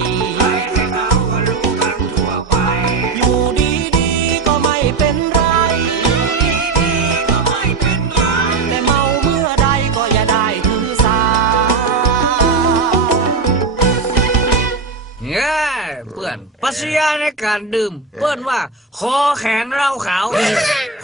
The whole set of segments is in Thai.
You. ชญาในการดื่ม เปิ้นว่า คอแขนเหล้าขาว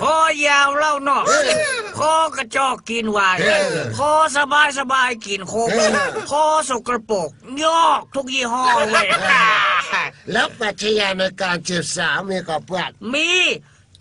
คอยาวเหล้านอก คอกระจอกกินไวาย คอสบายสบายกินโคกคอสกระปรกยอกทุกยี่ห้อเว้ยแล้วปรัชญาในการจีบสาวมีกับเพื่อนมี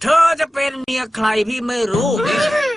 เธอจะเป็นเมียใครพี่ไม่รู้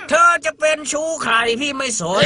เธอจะเป็นชู้ใครพี่ไม่สน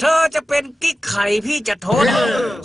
เธอจะเป็นกิ๊กใครพี่จะทน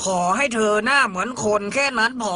ขอให้เธอหน้าเหมือนคนแค่นั้นพอ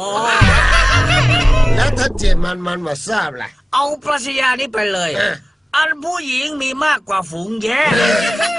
แล้วถ้าจีบมันมันมาทราบล่ะ เอาปรัชญานี้ไปเลยเอออันผู้หญิงมีมากกว่าฝูงแย่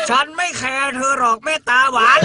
ฉันไม่แคร์เธอหรอกแม่ตาหวาน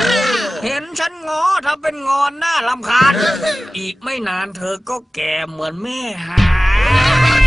เห็นฉันงอทำเป็นงอนหน้าลำคาญ อีกไม่นานเธอก็แก่เหมือนแม่หาอย่า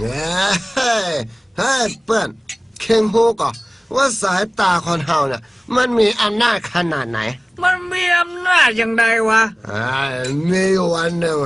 เฮ้ยเฮ้ยเพื่อนเข่งหูก่อนว่าสายตาคนเฮาเนี่ยมันมีอำนาจขนาดไหน มันมีอำนาจอย่างใดวะอ่ามีอยู่วันหนึ่ง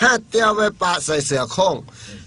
ห้าเตียวไปปะใส่เสือโคร่ง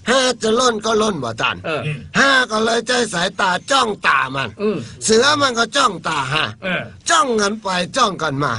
ห้าจะล่นก็ล่นบ่ตันเออห้าก็เลยใจสายตาจ้องตามันอืมเสือมันก็จ้องตาห้าเออจ้องกันไปจ้องกันมา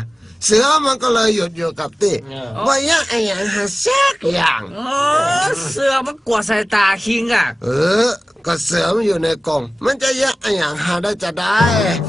เสือมันก็เลยหยุดอยู่กับที่เออว่าอยากไอ้อย่างหาแซกอย่างเออเสือมันกวาดสายตาคิงอะ เออ ก็เสือมันอยู่ในกรงมันจะอยากไอ้อย่างหาได้จะได้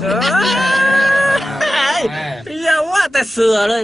เอ้ยอย่าว่า แต่เสือเลย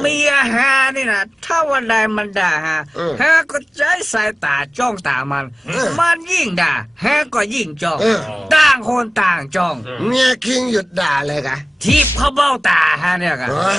เมียฮานี่นะถ้าวันใดมันด่าฮาเออฮาก็ใจสายตาจ้องตามันเออมันยิ่งด่าฮาก็ยิ่งจ้องเออต่างคนต่างจ้อง เมียคิงหยุดด่าเลยกะทีบเขาเบ้าตาฮะเนี่ยกันเออ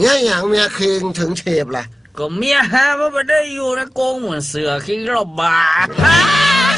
เนี่ยอย่างเมียคิงถึงเฉบล่ะก็เมียฮามันไม่ได้อยู่ในกรงเหมือนเสือคิงเราบาอย่า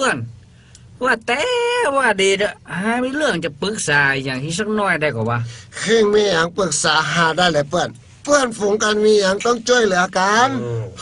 นื้อเปื้อน ว่าแต่ว่าดีเด้อหามีเรื่องจะปรึกษาอย่างที่สักหน้อยได้ก็ว่าคิงมีอย่างปรึกษาหาได้เลยเพื่อนเพื่อนฝูงกันมีอย่างต้องช่วยเหลือกัน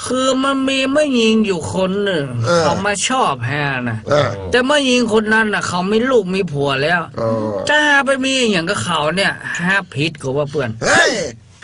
คือมันมีไม่ยิงอยู่คนหนึ่งเออเขามาชอบแฮนะเออแต่ไม่ยิงคนนั้นน่ะ เขาไม่ลูกมีผัวแล้วเออถ้าไปมีอย่างกับเขาเนี่ยห้าผิดก็ว่าเปื่อนเฮ้ย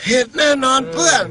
ผิดแน่นอนเพื่อน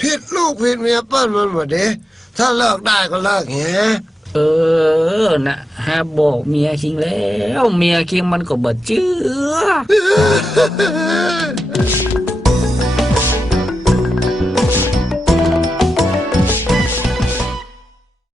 ผิดลูกผิดเมียเปิ้ลมันหมดดิถ้าเลิกได้ก็เลิกเงี้ย เออนะฮะบอกเมียคิงแล้ว เมียคิงมันก็บ่เชื่อ